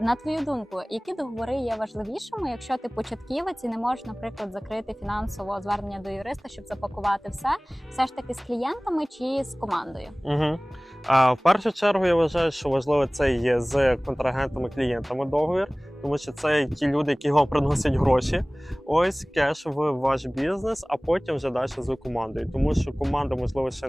На твою думку, які договори є важливішими, якщо ти початківець і не можеш, наприклад, закрити фінансово звернення до юриста, щоб запакувати все, все ж таки з клієнтами чи з командою? Угу. А, в першу чергу я вважаю, що важливо це є з контрагентами-клієнтами договір, тому що це ті люди, які вам приносять гроші. Ось кеш в ваш бізнес, а потім вже далі з командою. Тому що команда, можливо, ще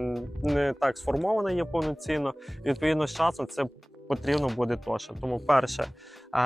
не так сформована є повноцінно. І відповідно з часом це потрібно буде тоше, Тому перше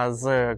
з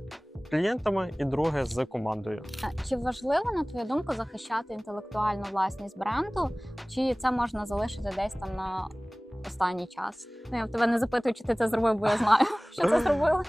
клієнтами, і друге з командою. Чи важливо, на твою думку, захищати інтелектуальну власність бренду, чи це можна залишити десь там на останній час? Ну, я в тебе не запитую, чи ти це зробив, бо я знаю, що це зробили.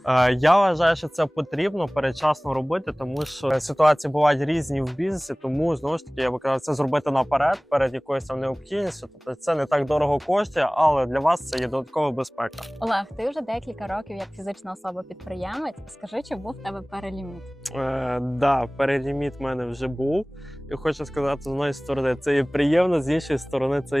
Е, Я вважаю, що це потрібно передчасно робити, тому що ситуації бувають різні в бізнесі. Тому знову ж таки я би казав, це зробити наперед, перед якоюсь там необхідністю. Тобто це не так дорого коштує, але для вас це є додаткова безпека. Олег, ти вже декілька років як фізична особа-підприємець. Скажи, чи був в тебе переліміт? Е, да, переліміт в мене вже був. І хочу сказати, з однієї сторони це є приємно, з іншої сторони це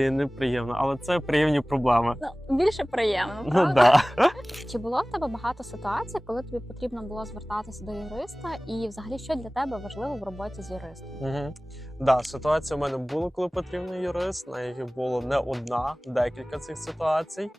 є неприємно, але це приємні проблеми. Ну більше приємно, Ну да. Чи було в тебе багато ситуацій, коли тобі потрібно було звертатися до юриста, і взагалі що для тебе важливо в роботі з юристом? Угу. Да, ситуація в мене була, коли потрібен юрист. На їх було не одна, декілька цих ситуацій.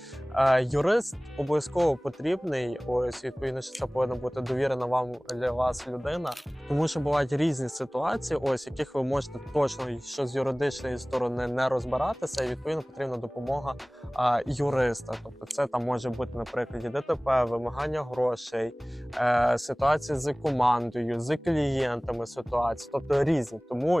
Е, юрист обов'язково потрібний. Ось відповідно, що це повинна бути довірена вам для вас людина, тому що бувають різні ситуації, ось яких ви можете точно що з юридичної сторони не розбиратися, і відповідно потрібна допомога а, юриста. Тобто, це там може бути, наприклад, ДТП, вимагання грошей, е, ситуації з командою, з клієнтами ситуації, тобто різні. Тому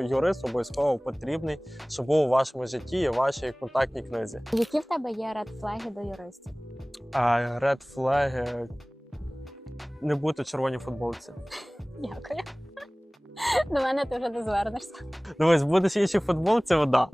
юрист обов'язково потрібний, щоб був у вашому житті і вашій контактній книзі. Які в тебе є редфлеги до юристів? А ред флеги не бути в червоній футболці. Дякую. До мене ти вже не звернешся. Дивись, будеш в футбол, це вода.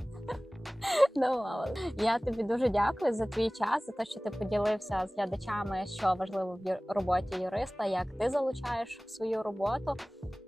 Домовились. Я тобі дуже дякую за твій час, за те, що ти поділився з глядачами, що важливо в роботі юриста, як ти залучаєш в свою роботу.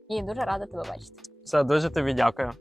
І дуже рада тебе бачити. Все, дуже тобі дякую.